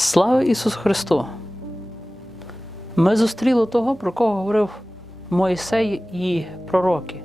Слава Ісусу Христу! Ми зустріли того, про кого говорив Моїсей і пророки.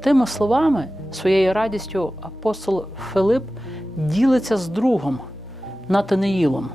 Тими словами, своєю радістю апостол Филип ділиться з другом Натаниїлом.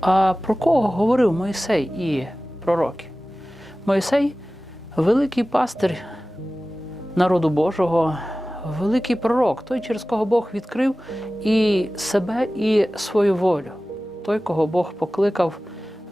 А про кого говорив Моїсей і пророки? Моїсей великий пастир народу Божого, великий пророк, той, через кого Бог відкрив і себе, і свою волю, той, кого Бог покликав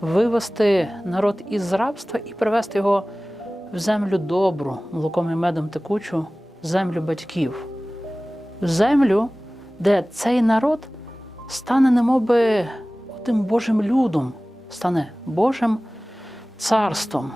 вивести народ із рабства і привести його в землю добру, молоком і медом текучу, землю батьків, в землю, де цей народ стане немоби тим Божим людом, стане Божим царством.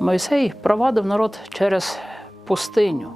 Мойсей провадив народ через пустиню,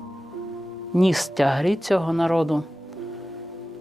ніс тягарі цього народу.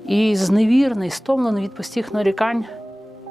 І зневірний, стомлений від постіх нарікань,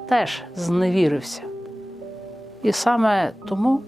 теж зневірився. І саме тому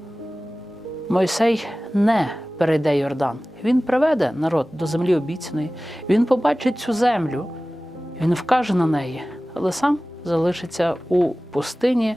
Мойсей не перейде Йордан. Він приведе народ до землі обіцяної, він побачить цю землю, він вкаже на неї, але сам залишиться у пустині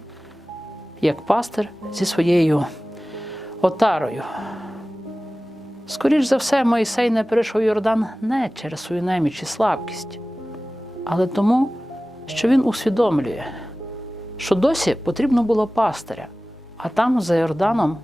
як пастир зі своєю отарою. Скоріш за все, Мойсей не перейшов Йордан не через свою неміч і слабкість, але тому, що він усвідомлює, що досі потрібно було пастиря, а там за Йорданом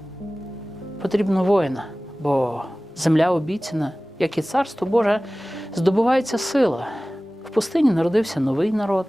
потрібно воїна, бо земля обіцяна, як і царство Боже, здобувається сила. В пустині народився новий народ.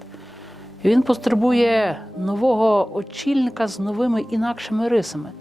І Він потребує нового очільника з новими інакшими рисами.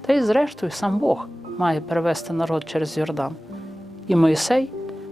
Та й, зрештою, сам Бог має перевести народ через Йордан. І Моїсей,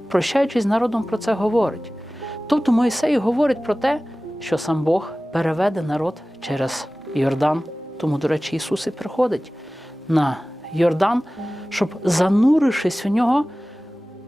прощаючись з народом, про це говорить. Тобто Моїсей говорить про те, що сам Бог переведе народ через Йордан. Тому, до речі, Ісус і приходить на Йордан, щоб, занурившись у нього,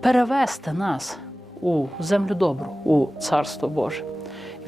перевести нас у землю добру, у Царство Боже.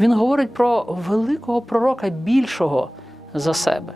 Він говорить про великого пророка більшого за себе.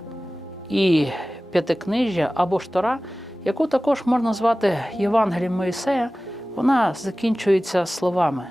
І п'ятикнижжя або штора, яку також можна звати Євангелієм Моїсея, вона закінчується словами,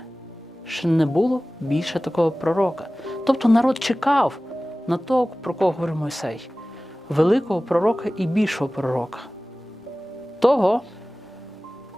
що не було більше такого пророка. Тобто народ чекав на того, про кого говорив Мойсей, великого пророка і більшого пророка. Того,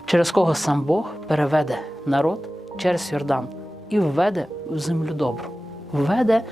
через кого сам Бог переведе народ через Йордан і введе в землю добру, введе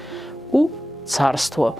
у царство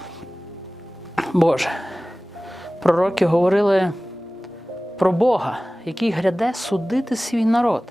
Боже. Пророки говорили про Бога, який гряде судити свій народ,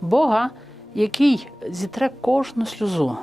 Бога, який зітре кожну сльозу,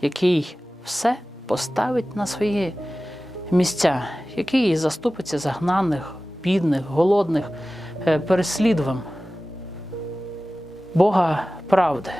який все поставить на свої місця, який заступиться загнаних, бідних, голодних, е, переслідувань. Бога правди.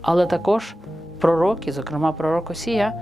Але також пророки, зокрема пророк Осія,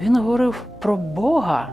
він говорив про Бога,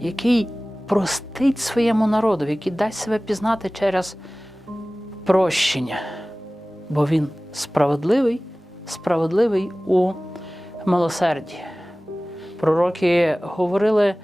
який простить своєму народу, який дасть себе пізнати через прощення. Бо він справедливий, справедливий у милосерді. Пророки говорили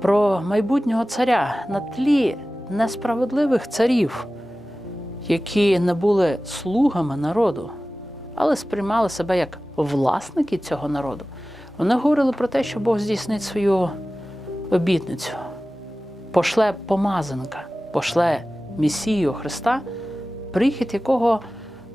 про майбутнього царя на тлі несправедливих царів, які не були слугами народу, але сприймали себе як власники цього народу. Вони говорили про те, що Бог здійснить свою обітницю, пошле помазанка, пошле Месію Христа, прихід якого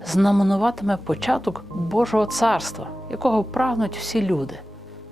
знаменуватиме початок Божого царства, якого прагнуть всі люди.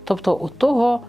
Тобто у того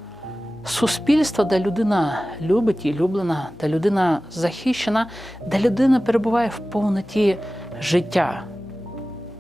суспільства, де людина любить і люблена, де людина захищена, де людина перебуває в повноті життя,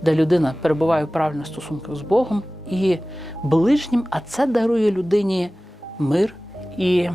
де людина перебуває в правильних стосунках з Богом і ближнім, а це дарує людині мир і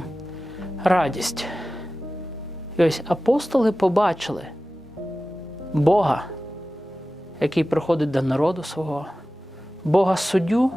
радість. І ось апостоли побачили Бога, який приходить до народу свого, Бога суддю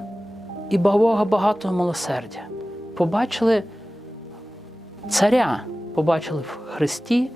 і Бога багатого милосердя. Побачили царя, побачили в Христі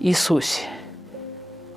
Ісусі.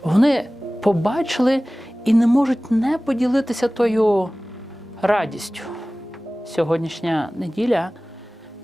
Вони побачили і не можуть не поділитися тою радістю. Сьогоднішня неділя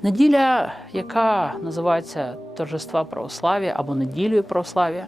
неділя, яка називається Торжества православ'я або неділею православ'я,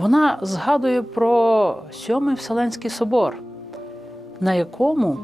вона згадує про Сьомий Вселенський собор, на якому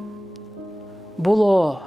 було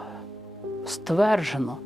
стверджено,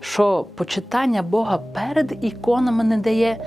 що почитання Бога перед іконами не дає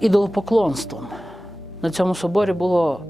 ідолопоклонством. На цьому соборі було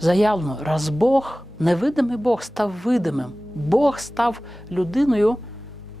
заявлено, раз Бог, невидимий Бог став видимим, Бог став людиною,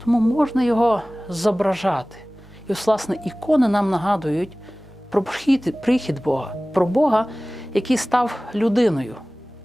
тому можна його зображати. І, власне, ікони нам нагадують про прихід, Бога, про Бога, який став людиною,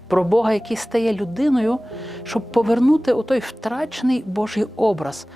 про Бога, який стає людиною, щоб повернути у той втрачений Божий образ,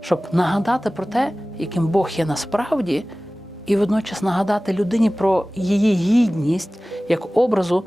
щоб нагадати про те, яким Бог є насправді, і водночас нагадати людині про її гідність як образу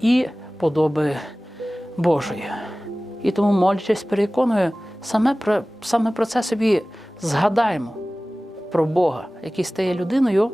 і подоби Божої. І тому, молячись переконую, саме про, саме про це собі згадаємо про Бога, який стає людиною,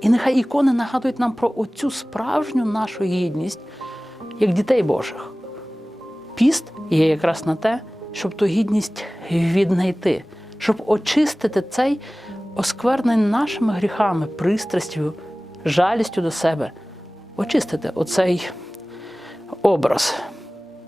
і нехай ікони нагадують нам про оцю справжню нашу гідність як дітей Божих. Піст є якраз на те, щоб ту гідність віднайти, щоб очистити цей осквернений нашими гріхами, пристрастю, жалістю до себе, очистити оцей образ.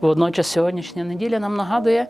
Водночас сьогоднішня неділя нам нагадує,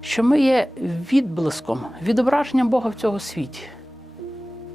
що ми є відблиском, відображенням Бога в цьому світі.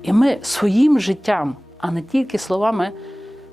І ми своїм життям, а не тільки словами,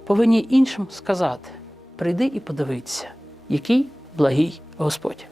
повинні іншим сказати: прийди і подивися, який благий Господь.